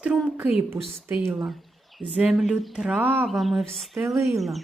струмки пустила, землю травами встелила,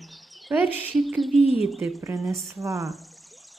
перші квіти принесла,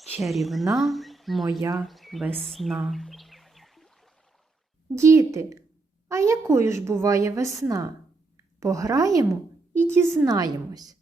чарівна моя весна. Діти, а якою ж буває весна? Пограємо і дізнаємось.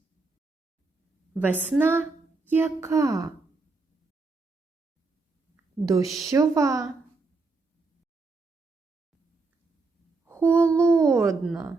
Весна яка? Дощова. Холодна.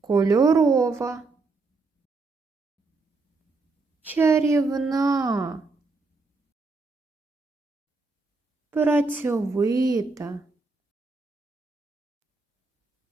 Кольорова. Чарівна. Працьовита.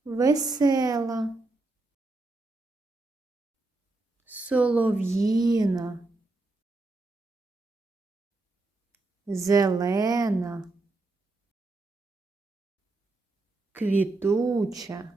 Весела. Солов'їна. Зелена. Квітуча.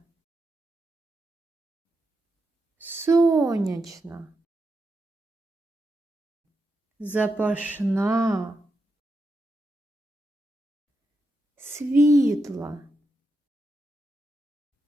Сонячна. Запашна. Світла.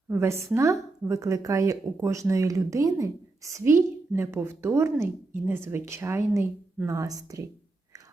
Весна викликає у кожної людини свій неповторний і незвичайний настрій.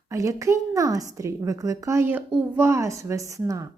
А який настрій викликає у вас весна?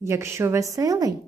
Якщо веселий,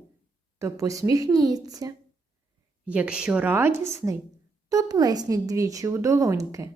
то посміхніться. Якщо радісний, то плесніть двічі у долоньки.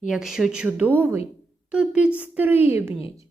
Якщо чудовий, то підстрибніть.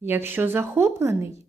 Якщо захоплений,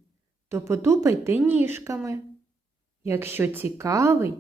то потупайте ніжками. Якщо цікавий,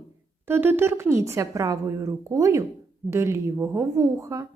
то доторкніться правою рукою до лівого вуха.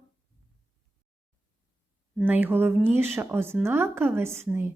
Найголовніша ознака весни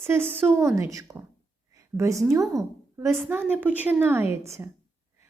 це сонечко. Без нього весна не починається.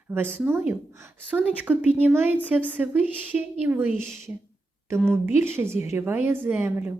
Весною сонечко піднімається все вище і вище, тому більше зігріває землю.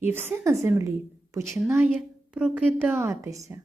І все на землі починає прокидатися.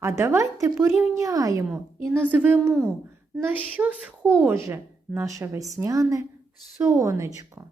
А давайте порівняємо і назвемо, на що схоже наше весняне сонечко.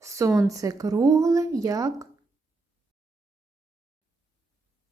Сонце кругле, як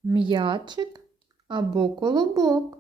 м'ячик або колобок.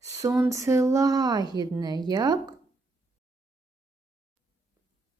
Сонце лагідне, як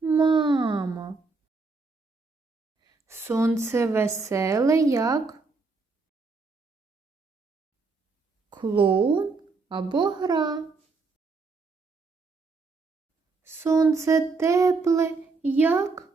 мама. Сонце веселе, як клоун або гра. Сонце тепле, як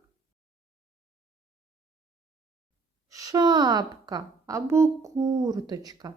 шапка або курточка.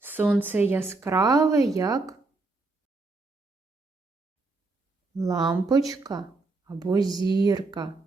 Сонце яскраве, як лампочка або зірка.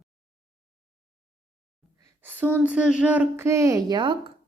Сонце жарке, як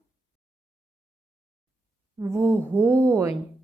вогонь.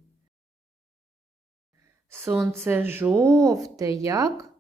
Сонце жовте, як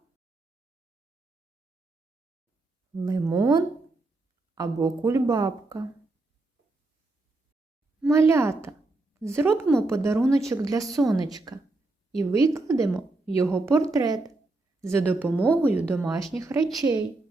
лимон або кульбабка. Малята, зробимо подаруночок для сонечка і викладемо його портрет за допомогою домашніх речей,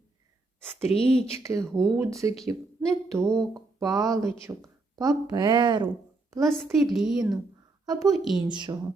стрічки, гудзиків, ниток, паличок, паперу, пластиліну або іншого.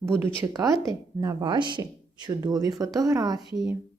Буду чекати на ваші чудові фотографії.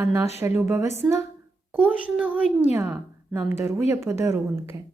А наша люба весна кожного дня нам дарує подарунки.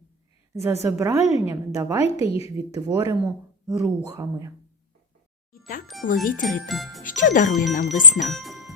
За зображенням давайте їх відтворимо рухами. І так ловіть ритм. Що дарує нам весна?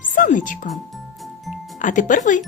Сонечко. А тепер ви.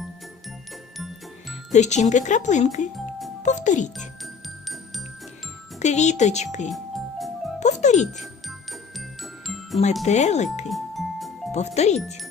Дощинки краплинки. Повторіть. Квіточки. Повторіть. Метелики. Повторіть.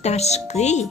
Пташки.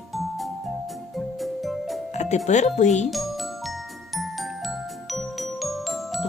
А тепер ви.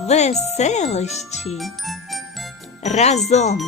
Веселощі. Разом.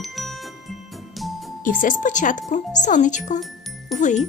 І все спочатку, сонечко, ви.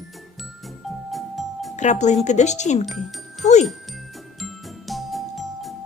Краплинки дощинки, ви.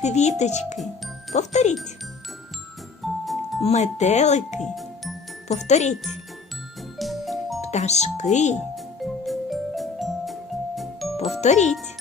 Квіточки, повторіть. Метелики, повторіть. Пташки, Повторіть.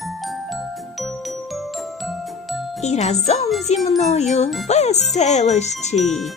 І разом зі мною веселощі.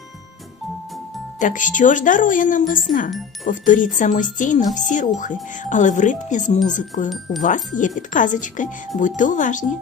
Так що ж дарує нам весна? Повторіть самостійно всі рухи, але в ритмі з музикою. У вас є підказочки, будьте уважні.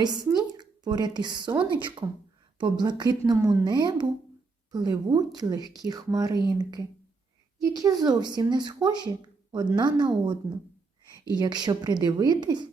Навесні поряд із сонечком по блакитному небу пливуть легкі хмаринки, які зовсім не схожі одна на одну. І якщо придивитись,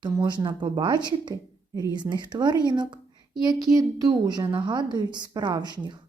то можна побачити різних тваринок, які дуже нагадують справжніх.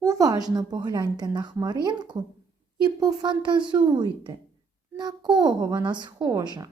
Уважно погляньте на хмаринку і пофантазуйте, на кого вона схожа.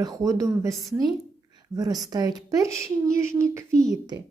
Приходом весни виростають перші ніжні квіти.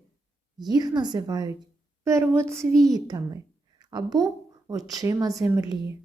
Їх називають первоцвітами або очима землі.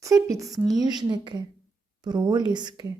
Це підсніжники, проліски,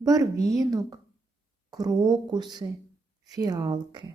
барвінок, крокуси, фіалки.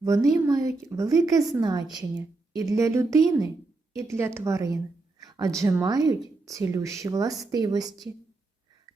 Вони мають велике значення і для людини, і для тварин, адже мають цілющі властивості.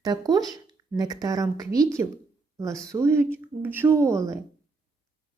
Також нектаром квітів ласують бджоли,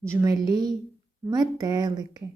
джмелі, метелики.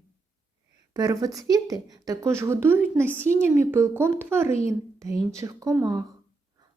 Первоцвіти також годують насінням і пилком тварин та інших комах,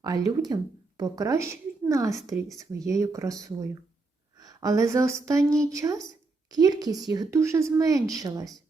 а людям покращують настрій своєю красою. Але за останній час кількість їх дуже зменшилась,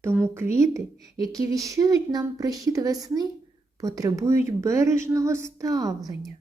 тому квіти, які віщують нам прихід весни, потребують бережного ставлення.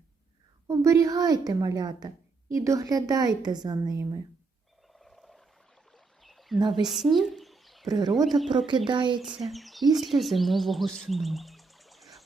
Оберігайте малята і доглядайте за ними. Навесні природа прокидається після зимового сну.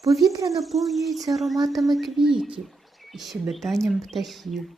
Повітря наповнюється ароматами квітів і щебетанням птахів.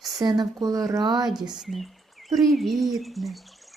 Все навколо радісне, привітне,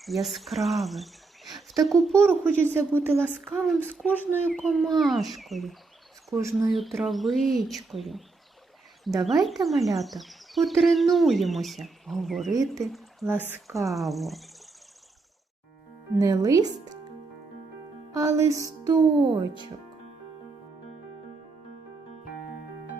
яскраве. В таку пору хочеться бути ласкавим з кожною комашкою, з кожною травичкою. Давайте, малята, потренуємося говорити ласкаво. Не лист, а листочок.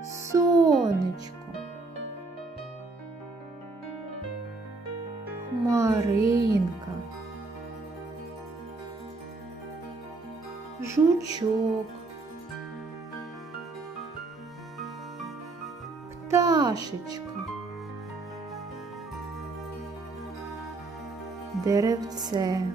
Сонечко. Хмаринка. Жучок. Пташечка. Деревце.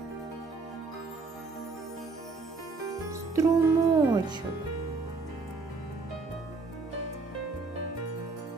Струмочок.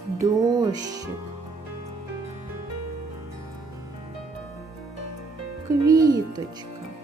Дощик. Квіточка.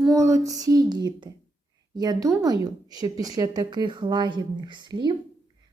Молодці діти. Я думаю, що після таких лагідних слів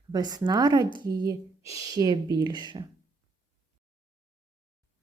весна радіє ще більше.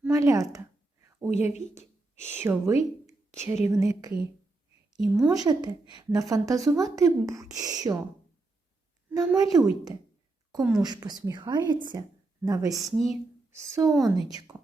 Малята, уявіть, що ви чарівники, І можете нафантазувати будь-що. Намалюйте, кому ж посміхається навесні сонечко.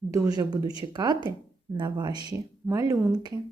Дуже буду чекати на ваші малюнки.